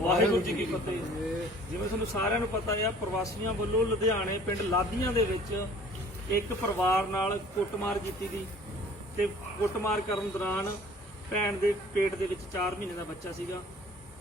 ਵਾਹਿਗੁਰੂ ਜੀ ਕੀ ਫਤਿਹ। ਜਿਵੇਂ ਤੁਹਾਨੂੰ ਸਾਰਿਆਂ ਨੂੰ ਪਤਾ ਹੈ ਪ੍ਰਵਾਸੀਆਂ ਵੱਲੋਂ ਲੁਧਿਆਣੇ ਪਿੰਡ ਲਾਦੀਆਂ ਦੇ ਵਿੱਚ ਇੱਕ ਪਰਿਵਾਰ ਨਾਲ ਕੁੱਟਮਾਰ ਕੀਤੀ ਗਈ ਤੇ ਕੁੱਟਮਾਰ ਕਰਨ ਦੌਰਾਨ ਭੈਣ ਦੇ ਪੇਟ ਦੇ ਵਿੱਚ 4 ਮਹੀਨੇ ਦਾ ਬੱਚਾ ਸੀਗਾ।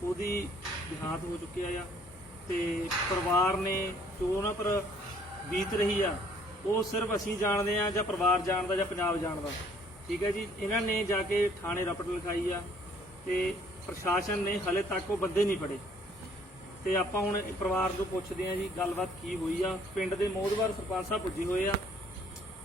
ਉਹਦੀ ਦੇਹਾਂਤ ਹੋ ਚੁੱਕਿਆ ਆ ਤੇ ਪਰਿਵਾਰ ਨੇ ਜੋ ਉਹਨਾਂ ਪਰ ਬੀਤ ਰਹੀ ਆ, ਉਹ ਸਿਰਫ ਅਸੀਂ ਜਾਣਦੇ ਆ ਜਾਂ ਪਰਿਵਾਰ ਜਾਣਦਾ ਜਾਂ ਪੰਜਾਬ ਜਾਣਦਾ। ਠੀਕ ਹੈ ਜੀ, ਇਹਨਾਂ ਨੇ ਜਾ ਕੇ ਥਾਣੇ ਰਪਟ ਲਿਖਾਈ ਆ। ਤੇ ਪ੍ਰਸ਼ਾਸਨ ਨੇ ਹਲੇ ਤੱਕ ਉਹ ਬੰਦੇ ਨਹੀਂ ਫੜੇ। ਤੇ ਆਪਾਂ ਹੁਣ ਇਹ ਪਰਿਵਾਰ ਤੋਂ ਪੁੱਛਦੇ ਆ ਜੀ, ਗੱਲਬਾਤ ਕੀ ਹੋਈ ਆ? ਪਿੰਡ ਦੇ ਮੋਦਵਾਰ ਸਰਪੰਚ ਸਾਹਿਬ ਪੁੱਜੇ ਹੋਏ ਆ।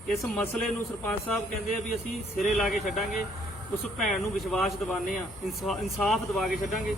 ਇਸ ਮਸਲੇ ਨੂੰ ਸਰਪੰਚ ਸਾਹਿਬ ਕਹਿੰਦੇ ਆ ਵੀ ਅਸੀਂ ਸਿਰੇ ਲਾ ਕੇ ਛੱਡਾਂਗੇ, ਉਸ ਭੈਣ ਨੂੰ ਵਿਸ਼ਵਾਸ ਦਿਵਾਨੇ ਆ ਇਨਸਾ- ਇਨਸਾਫ ਦਿਵਾ ਕੇ ਛੱਡਾਂਗੇ।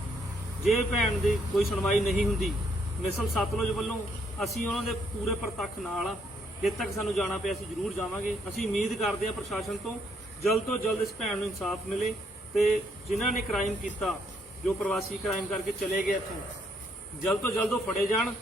ਜੇ ਭੈਣ ਦੀ ਕੋਈ ਸੁਣਵਾਈ ਨਹੀਂ ਹੁੰਦੀ, ਮਿਸਲ ਸਤਲੁਜ ਵੱਲੋਂ ਅਸੀਂ ਉਹਨਾਂ ਦੇ ਪੂਰੇ ਪ੍ਰਤੱਖ ਨਾਲ ਆ। ਜਿੱਥੇ ਤੱਕ ਸਾਨੂੰ ਜਾਣਾ ਪਿਆ, ਅਸੀਂ ਜ਼ਰੂਰ ਜਾਵਾਂਗੇ। ਅਸੀਂ ਉਮੀਦ ਕਰਦੇ ਆ ਪ੍ਰਸ਼ਾਸਨ ਤੋਂ ਜਲਦ ਤੋਂ ਜਲਦ ਇਸ ਭੈਣ ਨੂੰ ਇਨਸਾਫ ਮਿਲੇ। ਤੇ ਜਿਨ੍ਹਾਂ ਨੇ ਕ੍ਰਾਈਮ ਕੀਤਾ ਜੋ ਪ੍ਰਵਾਸੀ ਕ੍ਰਾਈਮ ਕਰਕੇ ਚਲੇ ਗਏ ਇੱਥੋਂ ਜਲਦ ਤੋਂ ਜਲਦ ਉਹ ਫੜੇ ਜਾਣ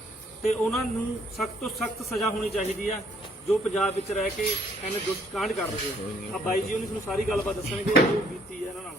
ਤੇ ਉਹਨਾਂ ਨੂੰ ਸਖਤ ਤੋਂ ਸਖਤ ਸਜ਼ਾ ਹੋਣੀ ਚਾਹੀਦੀ ਆ ਜੋ ਪੰਜਾਬ ਵਿੱਚ ਰਹਿ ਕੇ ਇਹਨੇ ਦੁਸ਼ਟ ਕਾਂਡ ਕਰ ਰਹੇ ਆ। ਆ ਬਾਈ ਜੀ ਉਹਨੇ ਸਾਰੀ ਗੱਲਬਾਤ ਦੱਸਣਗੇ ਜੋ ਬੀਤੀ ਹੈ ਇਹਨਾਂ ਨਾਲ।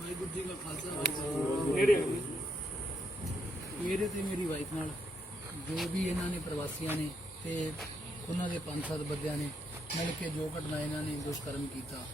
ਵਾਹਿਗੁਰੂ ਜੀ ਕਾ ਖਾਲਸਾ ਨੇੜੇ ਜੀ। ਮੇਰੇ ਤੇ ਮੇਰੀ ਵਾਈਫ ਨਾਲ ਜੋ ਵੀ ਇਹਨਾਂ ਨੇ ਪ੍ਰਵਾਸੀਆਂ ਨੇ ਤੇ ਉਹਨਾਂ ਦੇ ਪੰਜ ਸੱਤ ਬੰਦਿਆਂ ਨੇ ਮਿਲ ਕੇ ਜੋ ਘਟਨਾ ਇਹਨਾਂ ਨੇ ਦੁਸ਼ਕਰਮ ਕੀਤਾ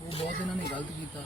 ਉਹ ਬਹੁਤ ਇਹਨਾਂ ਨੇ ਗਲਤ ਕੀਤਾ।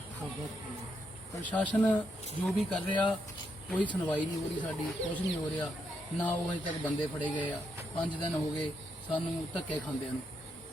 ਪ੍ਰਸ਼ਾਸਨ ਜੋ ਵੀ ਕਰ ਰਿਹਾ, ਕੋਈ ਸੁਣਵਾਈ ਨਹੀਂ ਹੋ ਰਹੀ ਸਾਡੀ ਕੁਝ ਨਹੀਂ ਹੋ ਰਿਹਾ। ਨਾ ਉਹ ਅਜੇ ਤੱਕ ਬੰਦੇ ਫੜੇ ਗਏ ਆ। ਪੰਜ ਦਿਨ ਹੋ ਗਏ ਸਾਨੂੰ ਧੱਕੇ ਖਾਂਦਿਆਂ ਨੂੰ।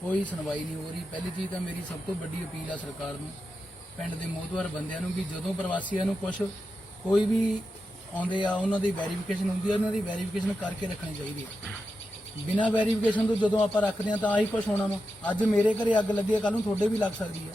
ਕੋਈ ਸੁਣਵਾਈ ਨਹੀਂ ਹੋ ਰਹੀ। ਪਹਿਲੀ ਚੀਜ਼ ਤਾਂ ਮੇਰੀ ਸਭ ਤੋਂ ਵੱਡੀ ਅਪੀਲ ਆ ਸਰਕਾਰ ਨੂੰ, ਪਿੰਡ ਦੇ ਮੋਹਤਵਾਰ ਬੰਦਿਆਂ ਨੂੰ ਵੀ ਜਦੋਂ ਪ੍ਰਵਾਸੀਆਂ ਨੂੰ ਕੁਝ ਕੋਈ ਵੀ ਆਉਂਦੇ ਆ, ਉਹਨਾਂ ਦੀ ਵੈਰੀਫਿਕੇਸ਼ਨ ਹੁੰਦੀ ਆ, ਉਹਨਾਂ ਦੀ ਵੈਰੀਫਿਕੇਸ਼ਨ ਕਰਕੇ ਰੱਖਣੀ ਚਾਹੀਦੀ ਹੈ ਬਿਨਾਂ ਵੈਰੀਫਿਕੇਸ਼ਨ ਤੋਂ ਜਦੋਂ ਆਪਾਂ ਰੱਖਦੇ ਆ ਤਾਂ ਆਹੀ ਕੁਝ ਹੋਣਾ ਵਾ। ਅੱਜ ਮੇਰੇ ਘਰੇ ਅੱਗ ਲੱਗੀ ਆ ਕੱਲ ਨੂੰ ਤੁਹਾਡੇ ਵੀ ਲੱਗ ਸਕਦੀ ਹੈ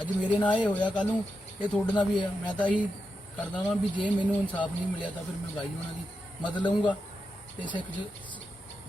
ਅੱਜ ਮੇਰੇ ਨਾਲ ਇਹ ਹੋਇਆ ਕੱਲ ਨੂੰ ਇਹ ਤੁਹਾਡੇ ਨਾਲ ਵੀ ਹੈ ਮੈਂ ਤਾਂ ਇਹੀ ਕਰਦਾ ਵਾਂ ਵੀ ਜੇ ਮੈਨੂੰ ਇਨਸਾਫ ਨਹੀਂ ਮਿਲਿਆ ਤਾਂ ਫਿਰ ਮੈਂ ਬਾਈ ਉਹਨਾਂ ਦੀ ਮਦਦ ਲਵਾਂਗਾ ਤੇ ਸਿੱਖ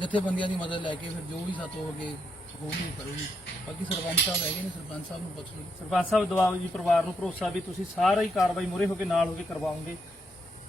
ਜਥੇਬੰਦੀਆਂ ਦੀ ਮਦਦ ਲੈ ਕੇ ਫਿਰ ਜੋ ਵੀ ਸਾਤੋਂ ਅੱਗੇ ਹੋਊਗੀ ਕਰੂਗੀ। ਬਾਕੀ ਸਰਪੰਚ ਸਾਹਿਬ ਹੈਗੇ ਨੇ ਸਰਪੰਚ ਸਾਹਿਬ ਨੂੰ ਪੁੱਛ ਲਓ ਸਰਪੰਚ ਸਾਹਿਬ ਦਵਾਓ ਜੀ ਪਰਿਵਾਰ ਨੂੰ ਭਰੋਸਾ ਵੀ ਤੁਸੀਂ ਸਾਰੀ ਕਾਰਵਾਈ ਮੂਰੇ ਹੋ ਕੇ ਨਾਲ ਹੋ ਕੇ ਕਰਵਾਓਗੇ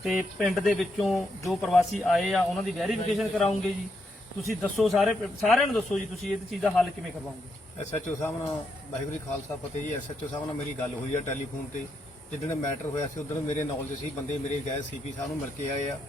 ਤੇ ਪਿੰਡ ਦੇ ਵਿੱਚੋਂ ਜੋ ਪ੍ਰਵਾਸੀ ਆਏ ਆ ਉਹਨਾਂ ਦੀ ਵੈਰੀਫਿਕੇਸ਼ਨ ਕਰਾਉਂਗੇ ਜੀ। ਤੁਸੀਂ ਦੱਸੋ ਸਾਰੇ ਸਾਰਿਆਂ ਨੂੰ ਦੱਸੋ ਜੀ, ਤੁਸੀਂ ਇਹ ਚੀਜ਼ ਦਾ ਹੱਲ ਕਿਵੇਂ ਕਰਵਾਓਗੇ? ਐਸਐਚਓ ਸਾਹਿਬ ਨਾਲ, ਵਾਹਿਗੁਰੂ ਜੀ ਖਾਲਸਾ ਫਤਿਹ ਜੀ। ਐਸਐਚਓ ਸਾਹਿਬ ਨਾਲ ਮੇਰੀ ਗੱਲ ਹੋਈ ਆ ਟੈਲੀਫੋਨ ਤੇ। ਜਿੱਦਣ ਮੈਟਰ ਹੋਇਆ ਸੀ, ਉਦੋਂ ਮੇਰੇ ਨੌਲੇਜ ਸੀ ਬੰਦੇ, ਮੇਰੇ ਗਏ ਸੀਪੀ ਸਾਹਿਬ ਨੂੰ ਮਿਲ ਕੇ ਆਏ ਆ।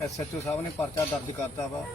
ਐਸਐਚਓ ਸਾਹਿਬ ਨੇ ਪਰਚਾ ਦਰਜ ਕਰਤਾ ਵਾ।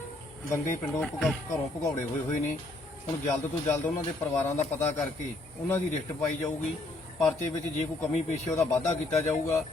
ਬੰਦੇ ਪਿੰਡੋਂ ਭਗਾ- ਘਰੋਂ ਭਗੌੜੇ ਹੋਏ ਹੋਏ ਨੇ। ਹੁਣ ਜਲਦ ਤੋਂ ਜਲਦ ਉਹਨਾਂ ਦੇ ਪਰਿਵਾਰਾਂ ਦਾ ਪਤਾ ਕਰਕੇ ਉਹਨਾਂ ਦੀ ਰਿਸ਼ਟ ਪਾਈ ਜਾਊਗੀ। ਪਰਚੇ ਵਿੱਚ ਜੇ ਕੋਈ ਕਮੀ ਪੇਸ਼ੀ ਉਹਦਾ ਵਾਧਾ ਕੀਤਾ ਜਾਊਗਾ।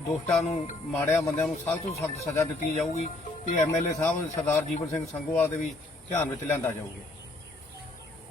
ਦੋਸਤਾਂ ਨੂੰ, ਮਾੜਿਆਂ ਬੰਦਿਆਂ ਨੂੰ ਸਖਤ ਤੋਂ ਸਖਤ ਸਜ਼ਾ ਦਿੱਤੀ ਜਾਊਗੀ। ਇਹ ਐਮਐਲਏ ਸਾਹਿਬ ਸਰਦਾਰ ਜੀਵਨ ਸਿੰਘ ਸੰਗੋਵਾਲ ਦੇ ਵੀ ਧਿਆਨ ਵਿੱਚ ਲਿਆਂਦਾ ਜਾਊਗਾ।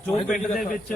ਜੋ ਪਿੰਡ ਦੇ ਵਿੱਚ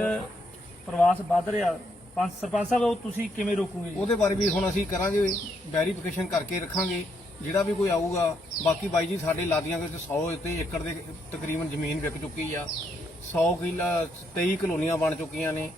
ਪ੍ਰਵਾਸ ਵੱਧ ਰਿਹਾ ਪੰਜ ਸਰਪੰਚ ਸਾਹਿਬ ਉਹ ਤੁਸੀਂ ਕਿਵੇਂ ਰੋਕੋਗੇ? ਜੀ ਉਹਦੇ ਬਾਰੇ ਵੀ ਹੁਣ ਅਸੀਂ ਕਰਾਂਗੇ ਵੈਰੀਫਿਕੇਸ਼ਨ ਕਰਕੇ ਰੱਖਾਂਗੇ। ਜਿਹੜਾ ਵੀ ਕੋਈ ਆਊਗਾ ਬਾਕੀ ਬਾਈ ਜੀ ਸਾਡੇ ਲਾਦੀਆਂ ਵਿੱਚ 100 ਤੇ ਏਕੜ ਦੇ ਤਕਰੀਬਨ ਜ਼ਮੀਨ ਵਿਕ ਚੁੱਕੀ ਆ। 100 ਕਿੱਲਾ 23 ਕਲੋਨੀਆਂ ਬਣ ਚੁੱਕੀਆਂ ਨੇ।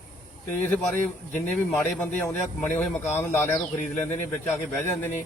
ਤੇ ਇਸ ਬਾਰੇ ਜਿੰਨੇ ਵੀ ਮਾੜੇ ਬੰਦੇ ਆਉਂਦੇ ਆ ਬਣੇ ਹੋਏ ਮਕਾਨ ਲਾਲਿਆਂ ਤੋਂ ਖਰੀਦ ਲੈਂਦੇ ਨੇ ਵਿੱਚ ਆ ਕੇ ਬਹਿ ਜਾਂਦੇ ਨੇ।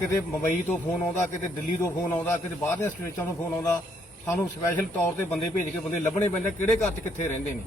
ਕਿਤੇ ਮੁੰਬਈ ਤੋਂ ਫੋਨ ਆਉਂਦਾ, ਕਿਤੇ ਦਿੱਲੀ ਤੋਂ ਫੋਨ ਆਉਂਦਾ, ਕਿਤੇ ਬਾਹਰ ਦੇ ਸਟੇਟਾਂ ਤੋਂ ਫੋਨ ਆਉਂਦਾ, ਸਾਨੂੰ ਸਪੈਸ਼ਲ ਤੌਰ ਤੇ ਬੰਦੇ ਭੇਜ ਕੇ ਬੰਦੇ ਲੱਭਣੇ ਪੈਂਦੇ ਕਿਹੜੇ ਘਰ 'ਚ ਕਿੱਥੇ ਰਹਿੰਦੇ ਨੇ।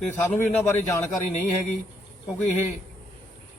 ਤੇ ਸਾਨੂੰ ਵੀ ਇਹਨਾਂ ਬਾਰੇ ਜਾਣਕਾਰੀ ਨਹੀਂ ਹੈਗੀ, ਕਿਉਂਕਿ ਇਹ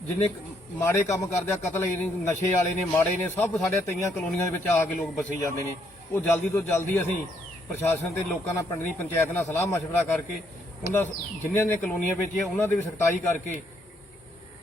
ਜਿੰਨੇ ਮਾੜੇ ਕੰਮ ਕਰਦੇ ਆ, ਕਤਲ ਇਹ ਨਸ਼ੇ ਵਾਲੇ ਨੇ, ਮਾੜੇ ਨੇ, ਸਭ ਸਾਡੇ ਤਈਆਂ ਕਲੋਨੀਆਂ ਦੇ ਵਿੱਚ ਆ ਕੇ ਲੋਕ ਬਸੇ ਜਾਂਦੇ ਨੇ। ਉਹ ਜਲਦੀ ਤੋਂ ਜਲਦੀ ਅਸੀਂ ਪ੍ਰਸ਼ਾਸਨ ਤੇ ਲੋਕਾਂ ਨਾਲ, ਪਿੰਡ ਦੀ ਪੰਚਾਇਤ ਨਾਲ ਸਲਾਹ ਮਸ਼ਵਰਾ ਕਰਕੇ, ਉਹਨਾਂ ਜਿੰਨਿਆਂ ਨੇ ਕਲੋਨੀਆਂ ਵੇਚੀਆਂ ਉਹਨਾਂ ਦੇ ਵੀ ਸਖਤਾਈ ਕਰਕੇ,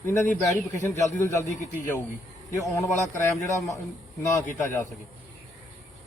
ਇਹਨਾਂ ਦੀ ਵੈਰੀਫਿਕੇਸ਼ਨ ਜਲਦੀ ਤੋਂ ਜਲਦੀ ਕੀਤੀ ਜਾਊਗੀ। ਇਹ ਆਉਣ ਵਾਲਾ ਕ੍ਰਾਈਮ ਜਿਹੜਾ ਮ- ਨਾ ਕੀਤਾ ਜਾ ਸਕੇ।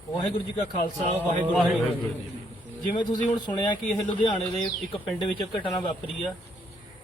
ਵਾਹਿਗੁਰੂ ਜੀ ਕਾ ਖਾਲਸਾ ਵਾਹਿਗੁਰੂ ਜੀ ਕੀ ਫਤਿਹ। ਜਿਵੇਂ ਤੁਸੀਂ ਹੁਣ ਸੁਣਿਆ ਕਿ ਇਹ ਲੁਧਿਆਣੇ ਦੇ ਇੱਕ ਪਿੰਡ ਵਿੱਚ ਘਟਨਾ ਵਾਪਰੀ ਆ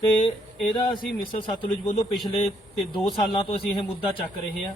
ਤੇ ਇਹਦਾ ਅਸੀਂ ਮਿਸਲ ਸਤਲੁਜ ਵੱਲੋਂ ਪਿਛਲੇ ਤੇ 2 ਸਾਲਾਂ ਤੋਂ ਅਸੀਂ ਇਹ ਮੁੱਦਾ ਚੱਕ ਰਹੇ ਆ।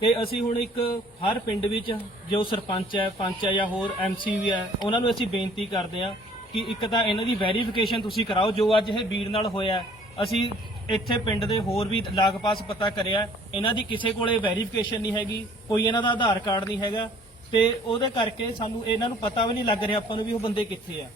ਤੇ ਅਸੀਂ ਹੁਣ ਇੱਕ ਹਰ ਪਿੰਡ ਵਿੱਚ ਜੋ ਸਰਪੰਚ ਹੈ ਪੰਚ ਹੈ ਜਾਂ ਹੋਰ ਐਮਸੀ ਵੀ ਹੈ ਉਹਨਾਂ ਨੂੰ ਅਸੀਂ ਬੇਨਤੀ ਕਰਦੇ ਆ ਕਿ ਇੱਕ ਤਾਂ ਇਹਨਾਂ ਦੀ ਵੈਰੀਫਿਕੇਸ਼ਨ ਤੁਸੀਂ ਕਰਾਓ ਜੋ ਅੱਜ ਇਹ ਵੀਰ ਨਾਲ ਹੋਇਆ ਅਸੀਂ ਇੱਥੇ ਪਿੰਡ ਦੇ ਹੋਰ ਵੀ ਲਾਗਪਾਸ ਪਤਾ ਕਰਿਆ, ਇਹਨਾਂ ਦੀ ਕਿਸੇ ਕੋਲੇ ਵੈਰੀਫਿਕੇਸ਼ਨ ਨਹੀਂ ਹੈਗੀ, ਕੋਈ ਇਹਨਾਂ ਦਾ ਆਧਾਰ ਕਾਰਡ ਨਹੀਂ ਹੈਗਾ, ਤੇ ਉਹਦੇ ਕਰਕੇ ਸਾਨੂੰ ਇਹਨਾਂ ਨੂੰ ਪਤਾ ਵੀ ਨਹੀਂ ਲੱਗ ਰਿਹਾ ਆਪਾਂ ਨੂੰ ਵੀ ਉਹ ਬੰਦੇ ਕਿੱਥੇ ਆ।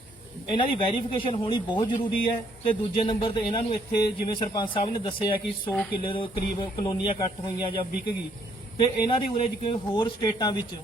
ਇਹਨਾਂ ਦੀ ਵੈਰੀਫਿਕੇਸ਼ਨ ਹੋਣੀ ਬਹੁਤ ਜ਼ਰੂਰੀ ਹੈ, ਤੇ ਦੂਜੇ ਨੰਬਰ ਤੇ ਇਹਨਾਂ ਨੂੰ ਇੱਥੇ ਜਿਵੇਂ ਸਰਪੰਚ ਸਾਹਿਬ ਨੇ ਦੱਸਿਆ ਕਿ 100 ਕਿੱਲੇ ਦੇ ਕਰੀਬ ਕਲੋਨੀਆਂ ਕੱਟ ਹੋਈਆਂ ਜਾਂ ਵਿਕ ਗਈ, ਤੇ ਇਹਨਾਂ ਦੀ ਉਰੇ ਜਿਵੇਂ ਹੋਰ ਸਟੇਟਾਂ ਵਿੱਚ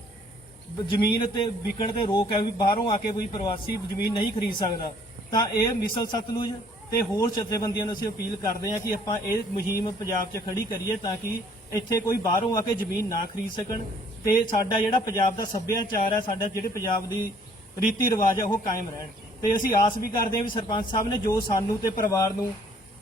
ਜ਼ਮੀਨ ਤੇ ਵਿਕਣ ਤੇ ਰੋਕ ਹੈ ਵੀ ਬਾਹਰੋਂ ਆ ਕੇ ਕੋਈ ਪ੍ਰਵਾਸੀ ਜ਼ਮੀਨ ਨਹੀਂ ਖਰੀਦ ਸਕਦਾ, ਤਾਂ ਇਹ ਮਿਸਲ ਸਤਲੁਜ ਤੇ ਹੋਰ ਜਥੇਬੰਦੀਆਂ ਨੂੰ ਅਸੀਂ ਅਪੀਲ ਕਰਦੇ ਹਾਂ ਕਿ ਆਪਾਂ ਇਹ ਮੁਹਿੰਮ ਪੰਜਾਬ 'ਚ ਖੜੀ ਕਰੀਏ ਤਾਂ ਕਿ ਇੱਥੇ ਕੋਈ ਬਾਹਰੋਂ ਆ ਕੇ ਜ਼ਮੀਨ ਨਾ ਖਰੀਦ ਸਕਣ ਤੇ ਸਾਡਾ ਜਿਹੜਾ ਪੰਜਾਬ ਦਾ ਸੱਭਿਆਚਾਰ ਹੈ, ਸਾਡਾ ਜਿਹੜੇ ਪੰਜਾਬ ਦੀ ਰੀਤੀ ਰਿਵਾਜ ਹੈ ਉਹ ਕਾਇਮ ਰਹਿਣ। ਤੇ ਅਸੀਂ ਆਸ ਵੀ ਕਰਦੇ ਹਾਂ ਵੀ ਸਰਪੰਚ ਸਾਹਿਬ ਨੇ ਜੋ ਸਾਨੂੰ ਤੇ ਪਰਿਵਾਰ ਨੂੰ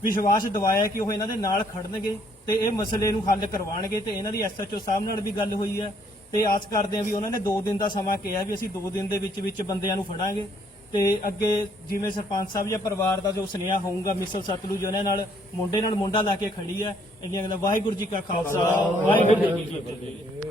ਵਿਸ਼ਵਾਸ ਦਿਵਾਇਆ ਕਿ ਉਹ ਇਹਨਾਂ ਦੇ ਨਾਲ ਖੜਨਗੇ ਤੇ ਇਹ ਮਸਲੇ ਨੂੰ ਹੱਲ ਕਰਵਾਉਣਗੇ ਤੇ ਇਹਨਾਂ ਦੀ ਐਸਐਚਓ ਸਾਹਿਬ ਨਾਲ ਵੀ ਗੱਲ ਹੋਈ ਹੈ। ਤੇ ਆਸ ਕਰਦੇ ਹਾਂ ਵੀ ਉਹਨਾਂ ਨੇ 2 ਦਿਨ ਦਾ ਸਮਾਂ ਕਿਹਾ ਵੀ ਅਸੀਂ 2 ਦਿਨ ਦੇ ਵਿੱਚ ਵਿੱਚ ਬੰਦਿਆਂ ਨੂੰ ਫੜਾਂਗੇ। ਤੇ ਅੱਗੇ ਜਿਵੇਂ ਸਰਪੰਚ ਸਾਹਿਬ ਜਾਂ ਪਰਿਵਾਰ ਦਾ ਜੋ ਸੁਨੇਹਾ ਹੋਊਗਾ ਮਿਸਲ ਸਤਲੁਜ, ਉਹਨਾਂ ਨਾਲ ਮੁੰਡੇ ਨਾਲ ਮੁੰਡਾ ਲਾ ਕੇ ਖੜੀ ਹੈ। ਇੰਨੀਆਂ ਗੱਲਾਂ, ਵਾਹਿਗੁਰੂ ਜੀ ਕਾ ਖਾਲਸਾ, ਵਾਹਿਗੁਰੂ ਜੀ ਕੀ ਫਤਿਹ।